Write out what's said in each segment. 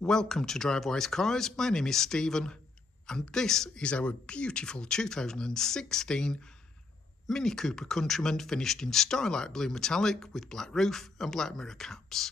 Welcome to Drivewise Cars. My name is Stephen and this is our beautiful 2016 Mini Cooper Countryman finished in Starlight Blue Metallic with black roof and black mirror caps.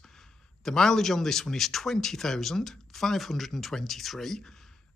The mileage on this one is 20,523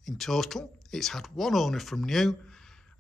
in total. It's had one owner from new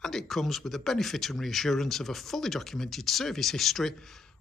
and it comes with a benefit and reassurance of a fully documented service history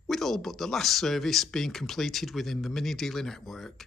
with all but the last service being completed within the Mini Dealer network.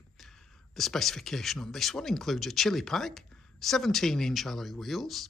The specification on this one includes a chili pack, 17 inch alloy wheels,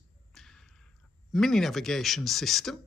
mini navigation system,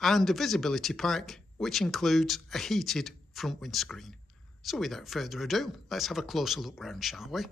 and a visibility pack which includes a heated front windscreen. So without further ado, let's have a closer look round, shall we?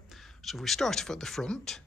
So we start off at the front,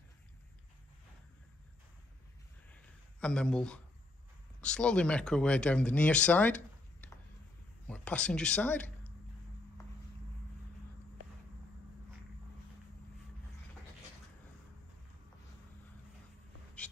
and then we'll slowly make our way down the near side, or passenger side,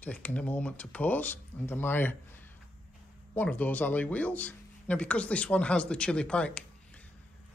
taking a moment to pause under my one of those alloy wheels. Now because this one has the chili pack,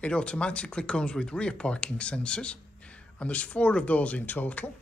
it automatically comes with rear parking sensors and there's four of those in total.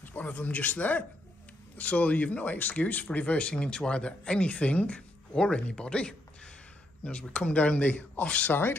There's one of them just there. So you've no excuse for reversing into either anything or anybody. And as we come down the offside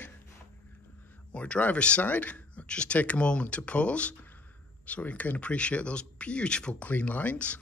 or driver's side, I'll just take a moment to pause so we can appreciate those beautiful clean lines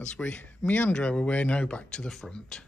as we meander our way now back to the front.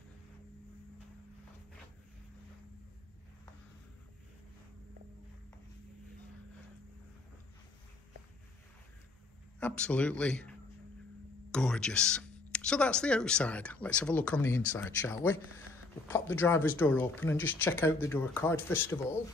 Absolutely gorgeous. So that's the outside. Let's have a look on the inside, shall we? We'll pop the driver's door open and just check out the door card first of all.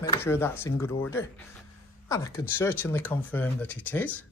Make sure that's in good order and I can certainly confirm that it is.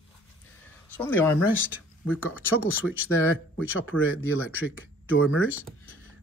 So on the armrest, we've got a toggle switch there which operate the electric door mirrors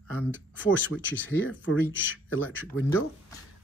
and four switches here for each electric window.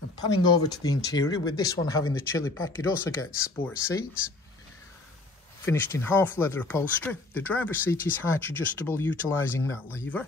And panning over to the interior, with this one having the chili pack, it also gets sport seats. Finished in half leather upholstery. The driver's seat is height adjustable, utilising that lever.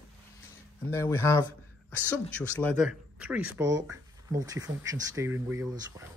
And there we have a sumptuous leather, three-spoke, multifunction steering wheel as well.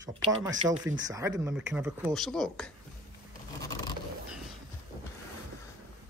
So I'll park myself inside and then we can have a closer look.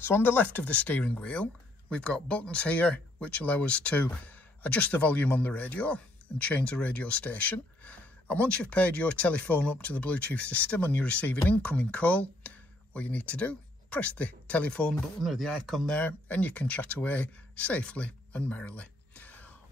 So on the left of the steering wheel, we've got buttons here which allow us to adjust the volume on the radio and change the radio station. And once you've paired your telephone up to the Bluetooth system and you receive an incoming call, all you need to do, press the telephone button or the icon there and you can chat away safely and merrily.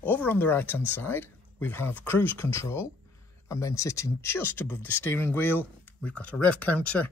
Over on the right hand side, we have cruise control and then sitting just above the steering wheel, we've got a rev counter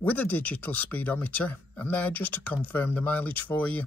with a digital speedometer. And there, just to confirm the mileage for you,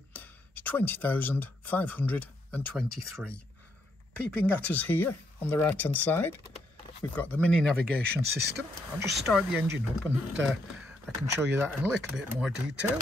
it's 20,523. Peeping at us here on the right hand side, we've got the mini navigation system. I'll just start the engine up and uh, I can show you that in a little bit more detail.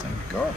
There we go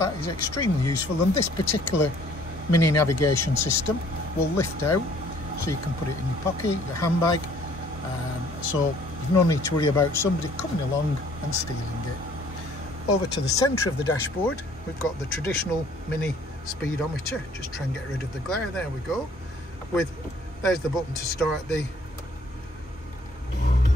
that is extremely useful and this particular mini navigation system will lift out so you can put it in your pocket, your handbag um, so there's no need to worry about somebody coming along and stealing it. Over to the centre of the dashboard we've got the traditional mini speedometer, just try and get rid of the glare, there we go. With, there's the button to start the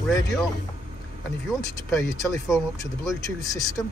radio and if you wanted to pair your telephone up to the Bluetooth system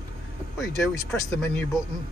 what you do is press the menu button,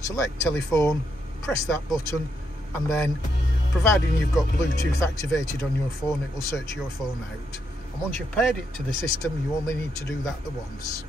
select telephone, press that button, and then, providing you've got Bluetooth activated on your phone, it will search your phone out. And once you've paired it to the system, you only need to do that the once.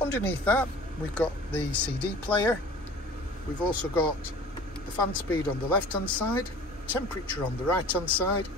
Underneath that, we've got the CD player. We've also got the fan speed on the left-hand side, temperature on the right-hand side.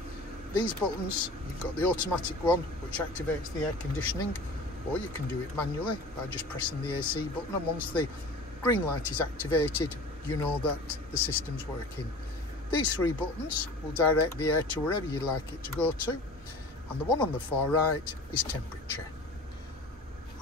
These buttons, you've got the automatic one, which activates the air conditioning, or you can do it manually by just pressing the AC button and once the green light is activated you know that the system's working. These three buttons will direct the air to wherever you'd like it to go to and the one on the far right is temperature.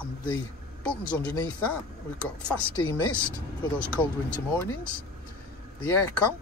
And the buttons underneath that we've got fast demist for those cold winter mornings, the aircon,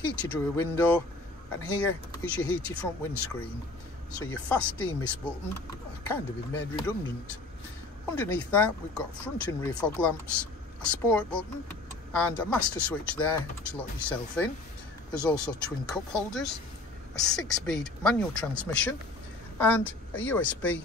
heated rear window and here is your heated front windscreen. So your fast demist button kind of been made redundant. Underneath that we've got front and rear fog lamps a sport button and a master switch there to lock yourself in. There's also twin cup holders, a six-speed manual transmission and a USB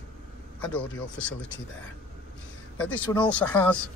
and audio facility there. Now this one also has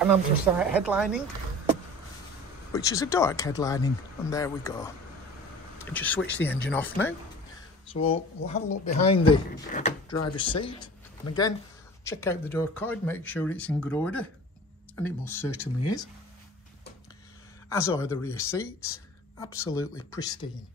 an anthracite headlining, which is a dark headlining, and there we go. just switch the engine off now. So we'll, we'll have a look behind the driver's seat. And again, check out the door card, make sure it's in good order, and it most certainly is. As are the rear seats, absolutely pristine.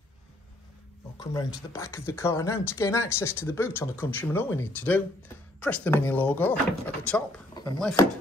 I'll come round to the back of the car now. To gain access to the boot on a Countryman, all we need to do, press the Mini logo at the top and lift.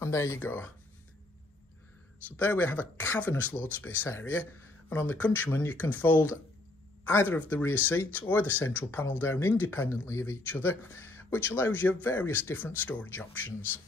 And there you go. So there we have a cavernous load space area. And on the Countryman, you can fold either of the rear seats or the central panel down independently of each other, which allows you various different storage options.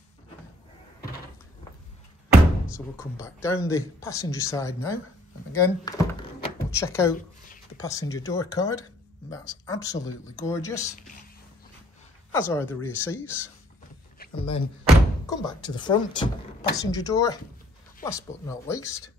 So we'll come back down the passenger side now. And again, we'll check out the passenger door card. That's absolutely gorgeous, as are the rear seats. And then come back to the front passenger door. Last but not least,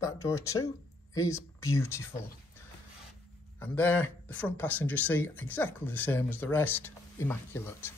that door too is beautiful. And there, the front passenger seat, exactly the same as the rest, immaculate.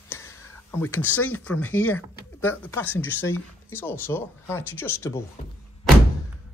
And we can see from here that the passenger seat is also height adjustable.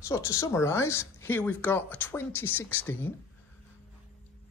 So to summarise, here we've got a 2016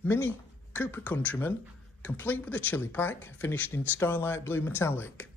Mini Cooper Countryman, complete with a chili pack, finished in Starlight Blue Metallic.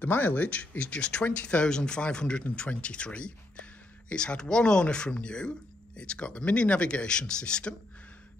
The mileage is just 20,523. It's had one owner from new. It's got the mini navigation system,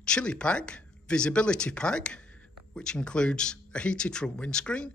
chili pack, visibility pack, which includes a heated front windscreen,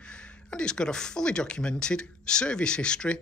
and it's got a fully documented service history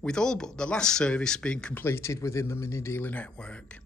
with all but the last service being completed within the mini dealer network.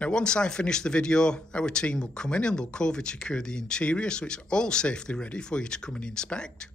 Now once I finish the video, our team will come in and they'll COVID secure the interior so it's all safely ready for you to come and inspect.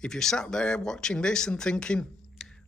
If you're sat there watching this and thinking,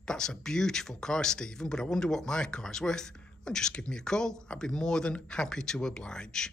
that's a beautiful car, Stephen, but I wonder what my car's worth, and just give me a call. I'd be more than happy to oblige.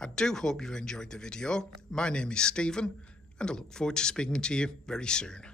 I do hope you've enjoyed the video. My name is Stephen and I look forward to speaking to you very soon.